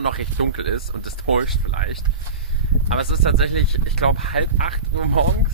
noch recht dunkel ist und das täuscht vielleicht. Aber es ist tatsächlich, ich glaube, halb acht Uhr morgens.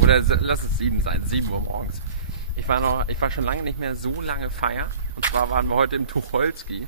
Oder lass es sieben sein, sieben Uhr morgens. Ich war noch, ich war schon lange nicht mehr so lange feiern. Und zwar waren wir heute im Tucholsky.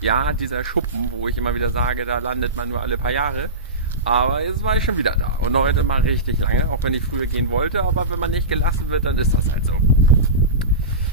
Ja, dieser Schuppen, wo ich immer wieder sage, da landet man nur alle paar Jahre. Aber jetzt war ich schon wieder da. Und heute mal richtig lange, auch wenn ich früher gehen wollte. Aber wenn man nicht gelassen wird, dann ist das halt so.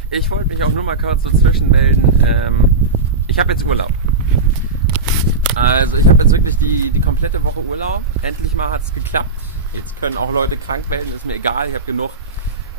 Ich wollte mich auch nur mal kurz so zwischenmelden. Ähm, ich habe jetzt Urlaub. Also ich habe jetzt wirklich die, die komplette Woche Urlaub. Endlich mal hat es geklappt. Jetzt können auch Leute krank werden, ist mir egal. Ich habe genug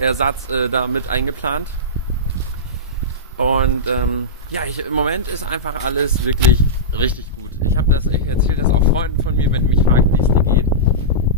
Ersatz äh, da mit eingeplant. Und ähm, ja, ich, im Moment ist einfach alles wirklich richtig gut. Ich habe das, ich erzähle das auch Freunden von mir, wenn die mich fragen, wie es dir geht.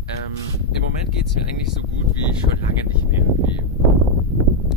Ähm, Im Moment geht es mir eigentlich so gut wie schon lange nicht mehr. Irgendwie.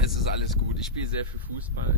Es ist alles gut. Ich spiele sehr viel Fußball.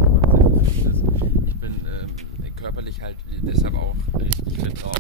Ich, sehr viel ich bin ähm, körperlich halt deshalb auch richtig fit drauf.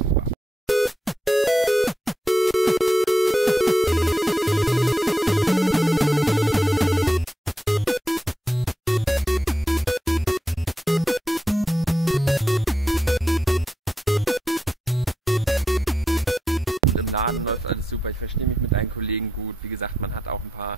Laden läuft alles super. Ich verstehe mich mit deinen Kollegen gut. Wie gesagt, man hat auch ein paar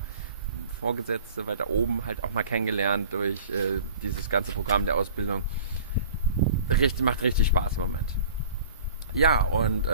Vorgesetzte weiter oben halt auch mal kennengelernt durch äh, dieses ganze Programm der Ausbildung. Richtig, macht richtig Spaß im Moment. Ja, und äh,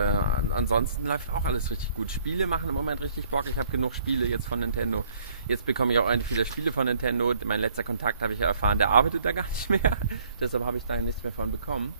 ansonsten läuft auch alles richtig gut. Spiele machen im Moment richtig Bock. Ich habe genug Spiele jetzt von Nintendo. Jetzt bekomme ich auch eine viele Spiele von Nintendo. Mein letzter Kontakt habe ich ja erfahren, der arbeitet da gar nicht mehr. Deshalb habe ich da nichts mehr von bekommen.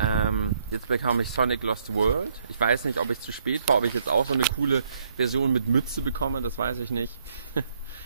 Ähm, jetzt bekomme ich Sonic Lost World. Ich weiß nicht, ob ich zu spät war, ob ich jetzt auch so eine coole Version mit Mütze bekomme, das weiß ich nicht.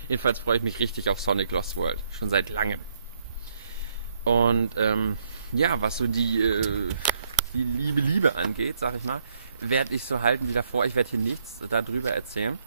Jedenfalls freue ich mich richtig auf Sonic Lost World, schon seit langem. Und ähm, ja, was so die, äh, die Liebe, Liebe angeht, sag ich mal, werde ich so halten wie davor. Ich werde hier nichts darüber erzählen.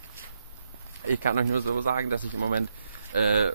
Ich kann euch nur so sagen, dass ich im Moment äh,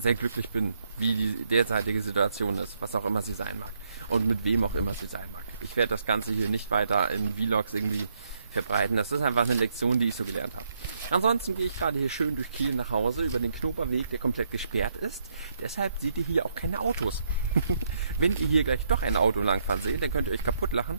sehr glücklich bin, wie die derzeitige Situation ist, was auch immer sie sein mag und mit wem auch immer sie sein mag. Ich werde das Ganze hier nicht weiter in Vlogs irgendwie verbreiten. Das ist einfach eine Lektion, die ich so gelernt habe. Ansonsten gehe ich gerade hier schön durch Kiel nach Hause über den Knoperweg, der komplett gesperrt ist. Deshalb seht ihr hier auch keine Autos. Wenn ihr hier gleich doch ein Auto langfahren seht, dann könnt ihr euch kaputt lachen.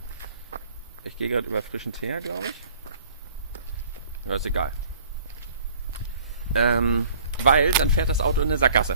Ich gehe gerade über frischen Teer, glaube ich. Ja, ist egal. Ähm, weil dann fährt das Auto in eine Sackgasse.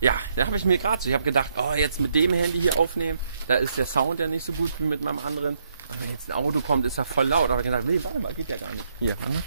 Ja, da habe ich mir gerade so, ich habe gedacht, oh, jetzt mit dem Handy hier aufnehmen, da ist der Sound ja nicht so gut wie mit meinem anderen. Aber wenn jetzt ein Auto kommt, ist er voll laut. Aber ich gedacht, nee, warte mal, geht ja gar nicht. Hier, warte.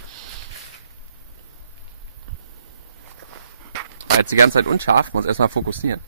War jetzt die ganze Zeit unscharf, muss erstmal fokussieren.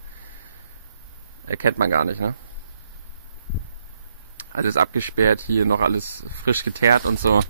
Erkennt man gar nicht, ne? Alles abgesperrt, hier noch alles frisch geteert und so.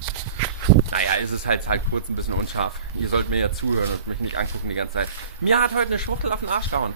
Naja, es ist halt, halt kurz ein bisschen unscharf. Ihr sollt mir ja zuhören und mich nicht angucken die ganze Zeit. Mir hat heute eine Schwuchtel auf den Arsch gehauen.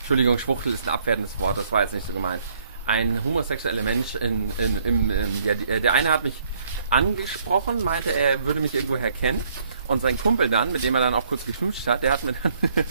Entschuldigung, Schwuchtel ist ein abwertendes Wort, das war jetzt nicht so gemeint. Ein homosexueller Mensch in, in, in, in ja, der eine hat mich angesprochen, meinte, er würde mich irgendwo herkennen. Und sein Kumpel dann, mit dem er dann auch kurz geknutscht hat, der hat mir dann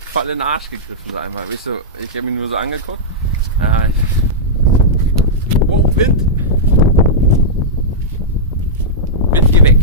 voll in den Arsch gegriffen, so einmal. Ich, so, ich habe ihn nur so angeguckt. Äh, oh! Wind, geh weg!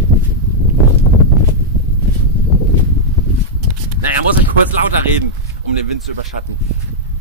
Naja, muss ich kurz lauter reden, um den Wind zu überschatten.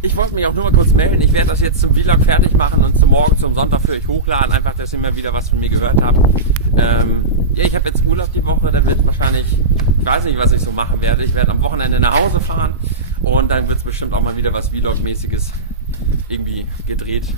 Ich wollte mich auch nur mal kurz melden. Ich werde das jetzt zum Vlog fertig machen und zum Morgen, zum Sonntag für euch hochladen. Einfach, dass ihr mal wieder was von mir gehört habt. Ähm, ja, ich habe jetzt Urlaub die Woche. Da wird wahrscheinlich, ich weiß nicht, was ich so machen werde. Ich werde am Wochenende nach Hause fahren und dann wird es bestimmt auch mal wieder was Vlog-mäßiges irgendwie gedreht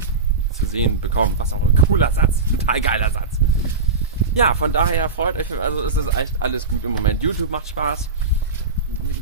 zu sehen bekommen. Was auch ein cooler Satz, total geiler Satz. Ja, von daher freut euch, also es ist echt alles gut im Moment. YouTube macht Spaß,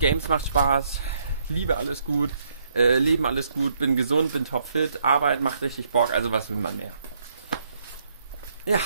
Games macht Spaß, Liebe alles gut, äh, Leben alles gut, bin gesund, bin topfit, Arbeit macht richtig Bock, also was will man mehr. Ja,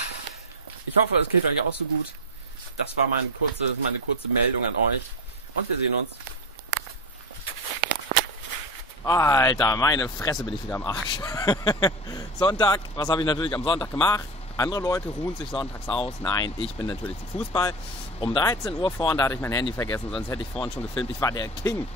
ich hoffe, es geht euch auch so gut. Das war meine kurze, meine kurze Meldung an euch und wir sehen uns. Alter, meine Fresse bin ich wieder am Arsch. Sonntag, was habe ich natürlich am Sonntag gemacht? Andere Leute ruhen sich sonntags aus. Nein, ich bin natürlich zum Fußball. Um 13 Uhr vorhin, da hatte ich mein Handy vergessen, sonst hätte ich vorhin schon gefilmt. Ich war der King.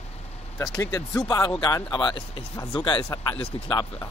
Das klingt jetzt super arrogant, aber es, es war so geil, es hat alles geklappt. Oh,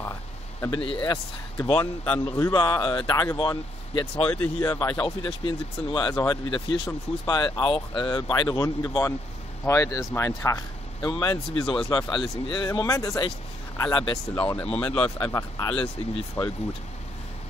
dann bin ich erst gewonnen, dann rüber, äh, da gewonnen. Jetzt heute hier war ich auch wieder spielen, 17 Uhr, also heute wieder vier Stunden Fußball, auch äh, beide Runden gewonnen. Heute ist mein Tag. Im Moment sowieso, es läuft alles irgendwie. Im Moment ist echt allerbeste Laune. Im Moment läuft einfach alles irgendwie voll gut.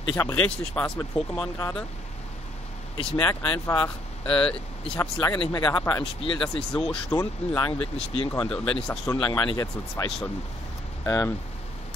Ich habe richtig Spaß mit Pokémon gerade. Ich merke einfach, äh, ich habe es lange nicht mehr gehabt bei einem Spiel, dass ich so stundenlang wirklich spielen konnte. Und wenn ich sage stundenlang, meine ich jetzt so zwei Stunden. Ähm,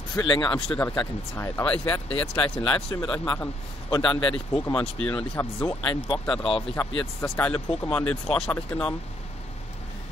für länger am Stück habe ich gar keine Zeit. Aber ich werde jetzt gleich den Livestream mit euch machen und dann werde ich Pokémon spielen. Und ich habe so einen Bock da drauf. Ich habe jetzt das geile Pokémon, den Frosch habe ich genommen.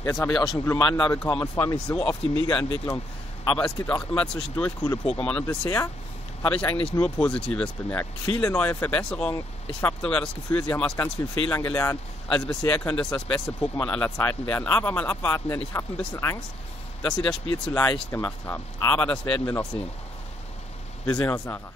Jetzt habe ich auch schon Glumanda bekommen und freue mich so auf die Mega-Entwicklung. Aber es gibt auch immer zwischendurch coole Pokémon. Und bisher habe ich eigentlich nur Positives bemerkt. Viele neue Verbesserungen. Ich habe sogar das Gefühl, sie haben aus ganz vielen Fehlern gelernt. Also bisher könnte es das beste Pokémon aller Zeiten werden. Aber mal abwarten, denn ich habe ein bisschen Angst, dass sie das Spiel zu leicht gemacht haben. Aber das werden wir noch sehen. Wir sehen uns nachher.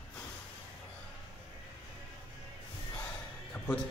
Kaputt.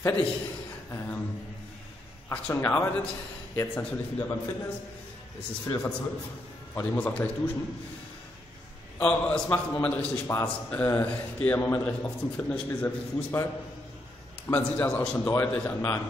Fertig. Ähm, acht Stunden gearbeitet. Jetzt natürlich wieder beim Fitness. Es ist Viertel vor zwölf. Und ich muss auch gleich duschen. Aber es macht im Moment richtig Spaß. Äh, ich gehe im Moment recht oft zum Fitnessspiel, sehr viel Fußball. Man sieht das auch schon deutlich an meinem,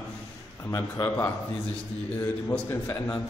an meinem Körper, wie sich die, äh, die Muskeln verändern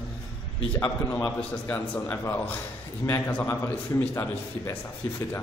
wie ich abgenommen habe durch das Ganze und einfach auch, ich merke das auch einfach, ich fühle mich dadurch viel besser, viel fitter.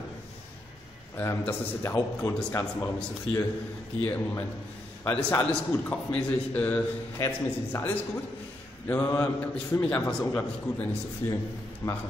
Ähm, das ist der Hauptgrund des Ganzen, warum ich so viel gehe im Moment. Weil ist ja alles gut, kopfmäßig, äh, herzmäßig ist alles gut. Ich fühle mich einfach so unglaublich gut, wenn ich so viel mache.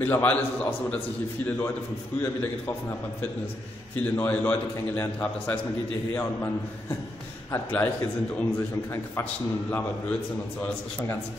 Mittlerweile ist es auch so, dass ich hier viele Leute von früher wieder getroffen habe beim Fitness, viele neue Leute kennengelernt habe. Das heißt, man geht hierher und man hat Gleichgesinnte um sich und kann quatschen und labert Blödsinn und so. Das ist schon ganz,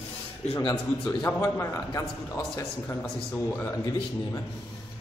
ist schon ganz gut so. Ich habe heute mal ganz gut austesten können, was ich so äh, an Gewicht nehme.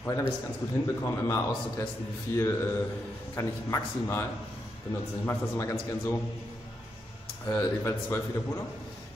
Heute habe ich es ganz gut hinbekommen, immer auszutesten, wie viel äh, kann ich maximal benutzen. Ich mache das immer ganz gern so, äh, jeweils zwölf Wiederholungen,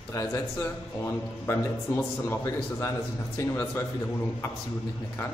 drei Sätze und beim letzten muss es dann auch wirklich so sein, dass ich nach zehn oder zwölf Wiederholungen absolut nicht mehr kann.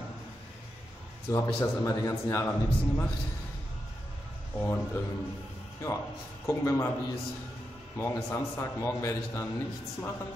So habe ich das immer die ganzen Jahre am liebsten gemacht. Und ähm, ja, gucken wir mal, wie es. Morgen ist Samstag, morgen werde ich dann nichts machen.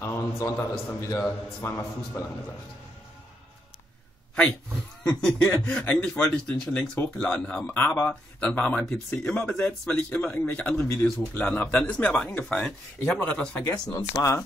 Und Sonntag ist dann wieder zweimal Fußball angesagt. Hi! Eigentlich wollte ich den schon längst hochgeladen haben, aber dann war mein PC immer besetzt, weil ich immer irgendwelche anderen Videos hochgeladen habe. Dann ist mir aber eingefallen, ich habe noch etwas vergessen. Und zwar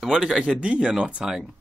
wollte ich euch ja die hier noch zeigen.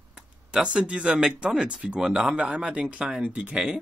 Das sind diese McDonalds-Figuren. Da haben wir einmal den kleinen DK,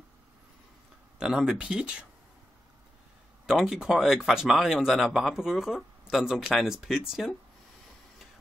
dann haben wir Peach Donkey Kong, äh, Quatsch, Mario und seiner Warbröhre. Dann so ein kleines Pilzchen.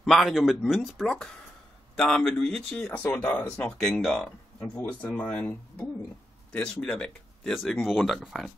Mario mit Münzblock. Da haben wir Luigi. Achso, und da ist noch Gengar. Und wo ist denn mein Buh? Der ist schon wieder weg. Der ist irgendwo runtergefallen.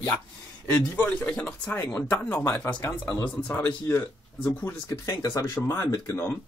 Ja, äh, die wollte ich euch ja noch zeigen. Und dann nochmal etwas ganz anderes. Und zwar habe ich hier so ein cooles Getränk. Das habe ich schon mal mitgenommen.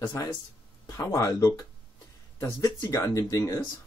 Das heißt Power Look. Das Witzige an dem Ding ist,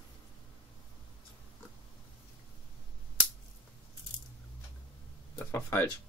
Das war falsch.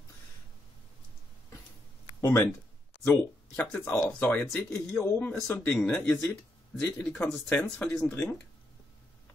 Moment. So, ich hab's jetzt auf. So, jetzt seht ihr hier oben ist so ein Ding, ne? Ihr seht, seht ihr die Konsistenz von diesem Drink?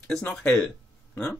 Ist noch hell, ne?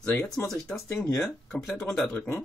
So, jetzt muss ich das Ding hier komplett runterdrücken.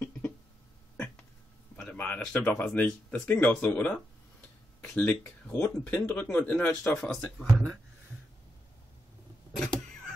Warte mal, das stimmt doch was nicht. Das ging doch so, oder? Klick. Roten Pin drücken und Inhaltsstoffe aus dem. Warte,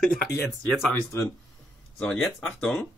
ja, jetzt, jetzt habe ich es drin. So, jetzt Achtung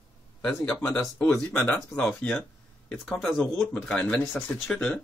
weiß nicht, ob man das. Oh, sieht man das? Pass auf, hier. Jetzt kommt da so rot mit rein. Wenn ich das jetzt schüttel,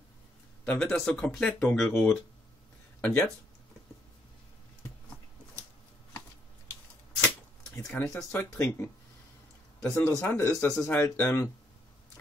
dann wird das so komplett dunkelrot. Und jetzt? Jetzt kann ich das Zeug trinken. Das Interessante ist, das ist halt ähm,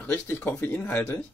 richtig koffeinhaltig,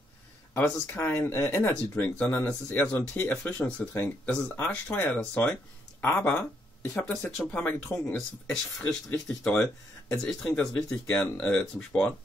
aber es ist kein äh, Energy Drink, sondern es ist eher so ein Tee-Erfrischungsgetränk. Das ist arschteuer, das Zeug, aber ich habe das jetzt schon ein paar Mal getrunken. Es, frischt richtig doll. Also ich trinke das richtig gern äh, zum Sport.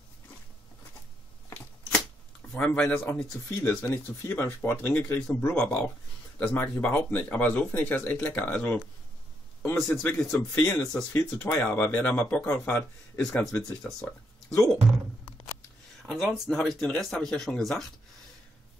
Vor allem, weil das auch nicht zu viel ist. Wenn ich zu viel beim Sport trinke, kriege ich so einen Blubberbauch. Das mag ich überhaupt nicht. Aber so finde ich das echt lecker. Also, um es jetzt wirklich zu empfehlen, ist das viel zu teuer. Aber wer da mal Bock drauf hat, ist ganz witzig, das Zeug. So. Ansonsten habe ich den Rest, habe ich ja schon gesagt.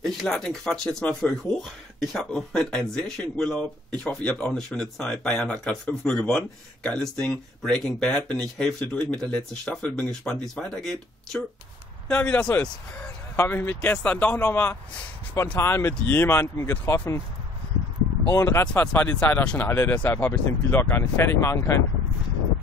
Ich lade den Quatsch jetzt mal für euch hoch. Ich habe im Moment einen sehr schönen Urlaub. Ich hoffe, ihr habt auch eine schöne Zeit. Bayern hat gerade 5-0 gewonnen. Geiles Ding. Breaking Bad bin ich Hälfte durch mit der letzten Staffel. Bin gespannt, wie es weitergeht. Tschö. Ja, wie das so ist. Habe ich mich gestern doch nochmal spontan mit jemandem getroffen. Und ratzfatz war die Zeit auch schon alle. Deshalb habe ich den Vlog gar nicht fertig machen können.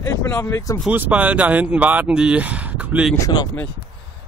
Ich bin auf dem Weg zum Fußball. Da hinten warten die Kollegen schon auf mich.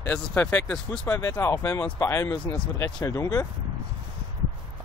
Es ist perfektes Fußballwetter, auch wenn wir uns beeilen müssen. Es wird recht schnell dunkel.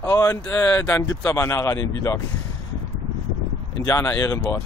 Und äh, dann gibt es aber nachher den Vlog. Indianer Ehrenwort.